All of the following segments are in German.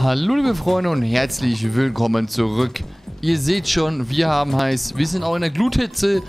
Hallo liebe Freunde und herzlich willkommen zurück. Ihr seht schon, wir haben heiß, wir sind auch in der Gluthitze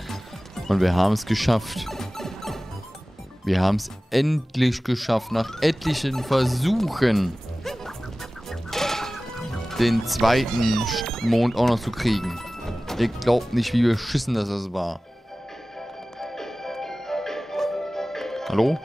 und wir haben es geschafft. Wir haben es endlich geschafft, nach etlichen Versuchen den zweiten Mond auch noch zu kriegen. Ihr glaubt nicht, wie beschissen das war. Hallo?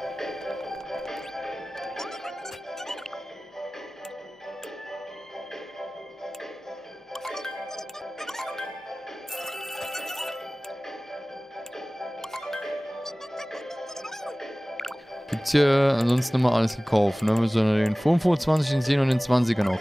Gibt's hier ansonsten immer alles gekauft, ne? Wir sollen den 25, den 10 und den 20er noch.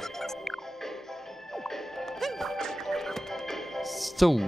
So.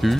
Du.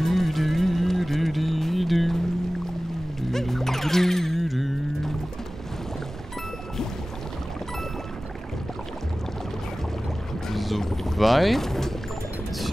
So weit.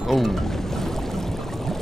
Oh.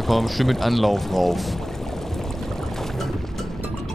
Wir bestimmt mit Anlauf rauf.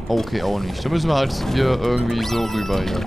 Okay, auch nicht. Da müssen wir halt hier irgendwie so rüber hier.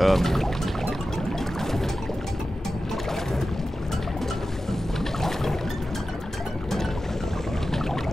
Ähm.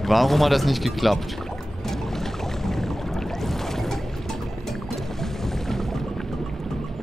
Warum hat das nicht geklappt?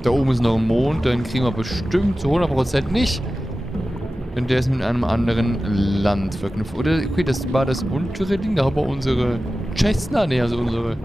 Da oben ist noch ein Mond, den kriegen wir bestimmt zu 100% nicht. Denn der ist mit einem anderen Land verknüpft. Oder, okay, das war das untere Ding, da haben wir unsere Chestner, ne, also unsere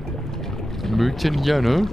Mötchen hier, ne?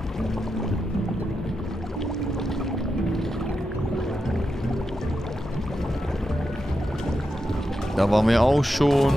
Da waren wir auch schon.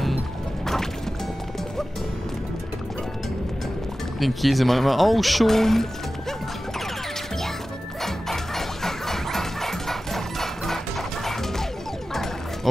Den Käse machen wir auch schon.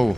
Oh.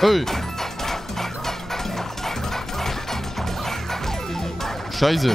Hey. Scheiße.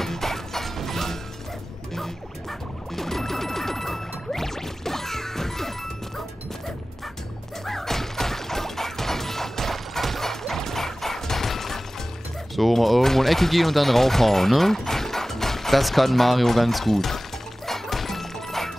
So, mal irgendwo in Ecke gehen und dann raufhauen, ne? Das kann Mario ganz gut.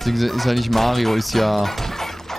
Deswegen ist ja nicht Mario, ist ja...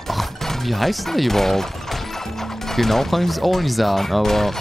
Ach, wie heißt denn der überhaupt? Genau kann ich es auch nicht sagen, aber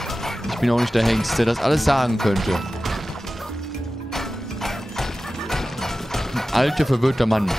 ich bin auch nicht der Hengst, der das alles sagen könnte. Ein alter, verwirrter Mann.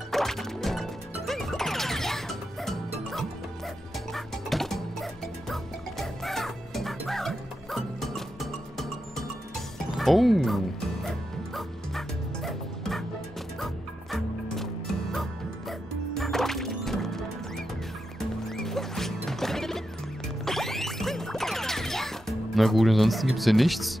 Ansonsten gibt es hier nichts.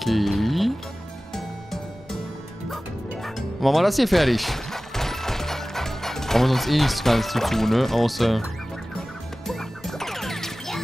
Okay. Machen wir das hier fertig. Haben wir sonst eh nichts ganz zu tun, ne? Außer...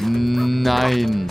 Nein.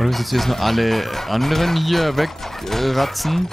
Und müssen jetzt nur alle anderen hier wegratzen.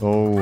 Äh, oh.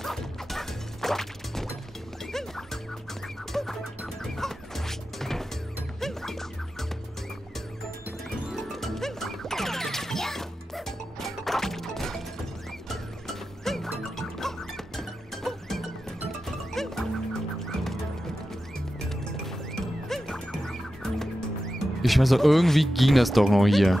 Ich weiß doch, irgendwie ging das doch noch hier.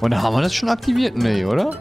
Und haben wir das schon aktiviert? Nee, oder?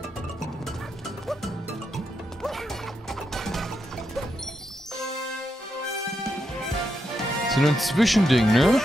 Das ist nur ein Zwischending, ne?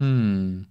Hm.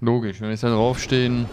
Logisch, wenn wir jetzt da draufstehen...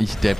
Ich Depp.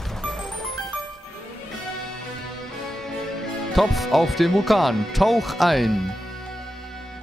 Topf auf dem Vulkan. Tauch ein.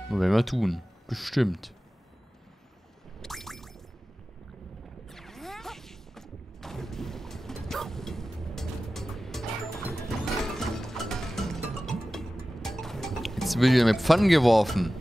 Nur werden wir tun. Bestimmt. Jetzt wird wieder mit Pfannen geworfen.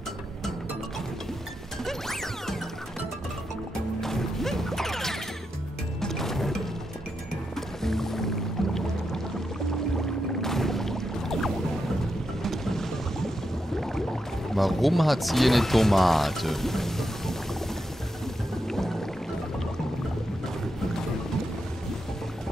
Warum hat sie hier eine Tomate?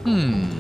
Hm.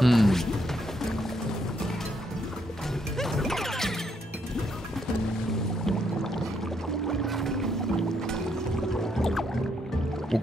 Hm.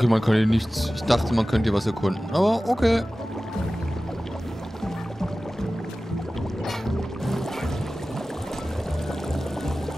Okay, man kann hier nichts. Ich dachte, man könnte hier was erkunden. Aber okay.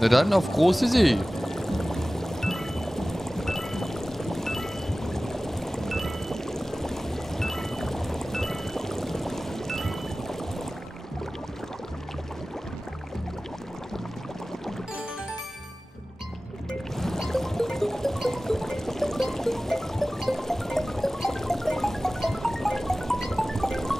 Na dann auf große See.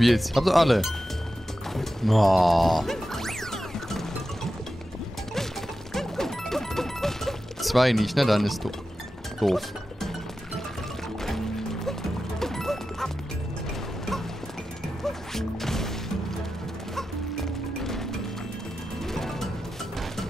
Jetzt? Habt ihr alle? Oh. Zwei nicht, ne? Dann ist do doof.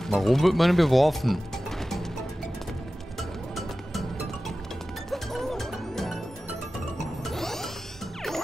Warum wird man beworfen?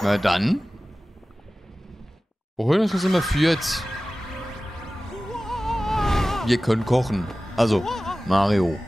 Na dann. Wohin es uns immer führt. Wir können kochen. Also, Mario.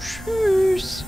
Tschüss.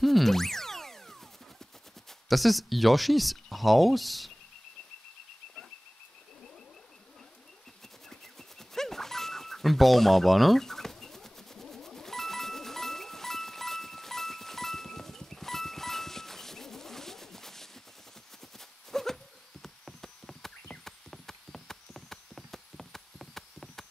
Hm. Das ist Yoshis Haus. Ein Baum aber, ne?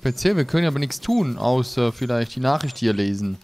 Speziell, wir können aber nichts tun, außer vielleicht die Nachricht hier lesen.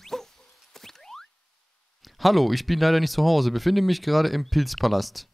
Hallo, ich bin leider nicht zu Hause, befinde mich gerade im Pilzpalast.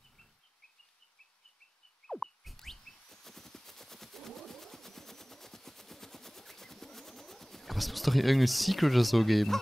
Aber es muss doch hier irgendein Secret oder so geben.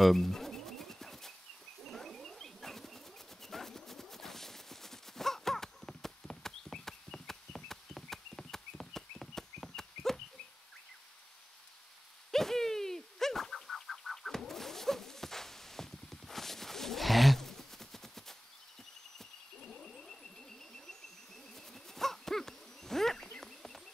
Ähm.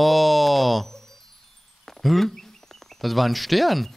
Oh. Hm? Das war ein Stern.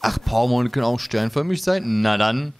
Ach, Powermon können auch sternförmig sein? Na dann.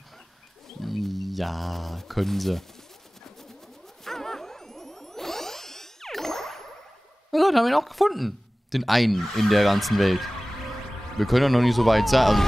Ja, können sie. Oh Gott, haben wir ihn auch gefunden. Den einen in der ganzen Welt. Wir können ja noch nicht so weit sein. Also,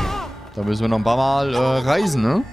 Da müssen wir noch ein paar Mal äh, reisen, ne?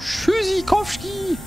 Tschüssikowski!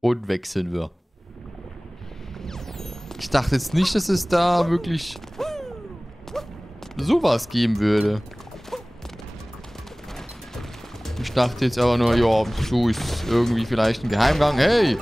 Und wechseln wir. Ich dachte jetzt nicht, dass es da wirklich sowas geben würde. Ich dachte jetzt aber nur, ja, so ist irgendwie vielleicht ein Geheimgang. Hey!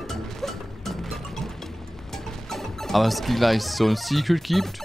Aber es gleich so ein Secret gibt.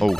Oh.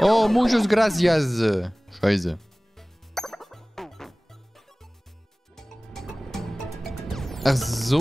Oh, muchas gracias. Scheiße. Ach so.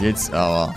Jetzt aber.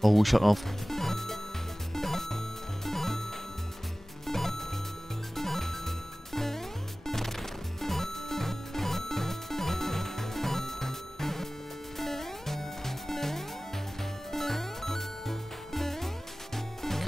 Oh, hab noch...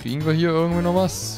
Kriegen wir hier irgendwie noch was?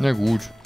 Na gut.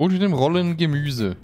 Und mit dem Rollen Gemüse.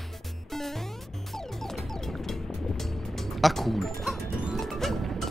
Ach cool.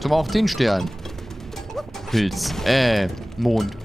Zum auch den Stern. Pilz. Äh, Mond.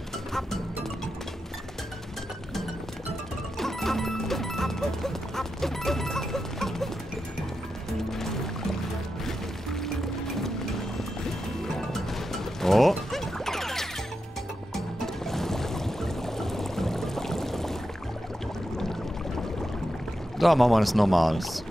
Da machen wir das Normales.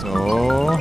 So.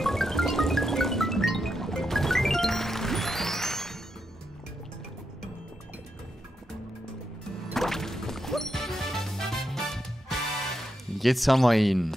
Jetzt haben wir ihn.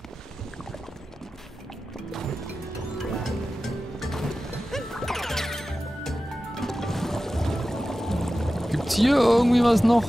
Hier irgendwie was noch?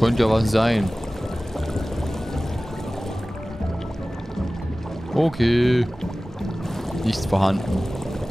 Könnte ja was sein. Okay. Nichts vorhanden.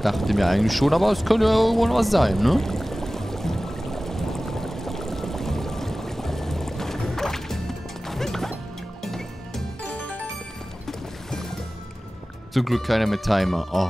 Dachte mir eigentlich schon, aber es könnte ja irgendwo noch was sein, ne? Zum Glück keiner mit Timer. Oh.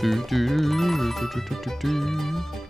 Du, du, du,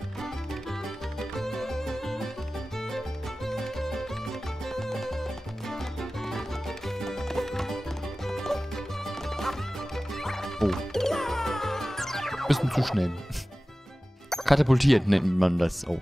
Schnell. Katapultiert nennt man das auch.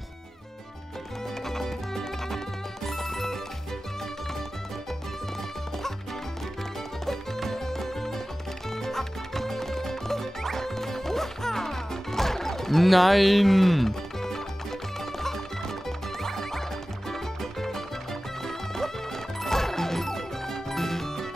Nein!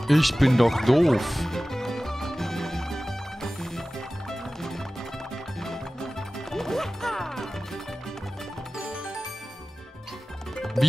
Ich bin doch doof.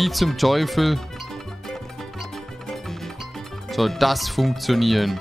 Wie zum Teufel soll das funktionieren?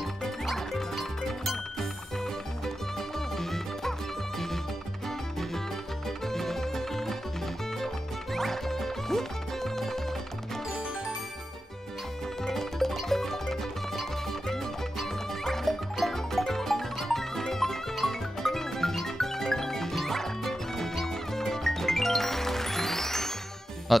Ah,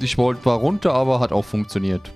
ich wollte zwar runter, aber hat auch funktioniert.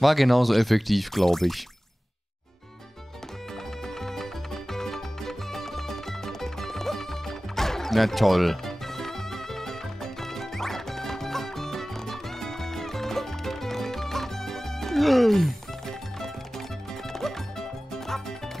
War genauso effektiv, glaube ich. Na toll.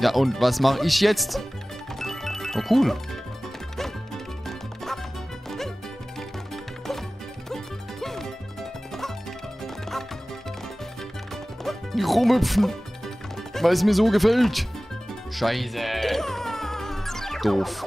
Ja, und was mache ich jetzt? Oh, cool. Rumhüpfen. Weil es mir so gefällt. Scheiße. Doof.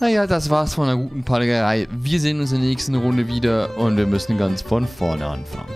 Naja, das war's von einer guten Palgerei. Wir sehen uns in der nächsten Runde wieder und wir müssen ganz von vorne anfangen.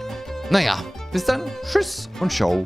Naja, bis dann. Tschüss und ciao.